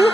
We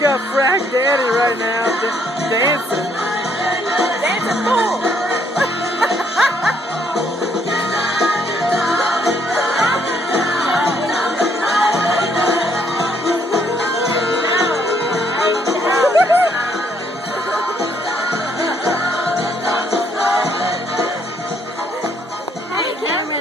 got Frack Daddy right now dancing.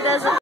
doesn't.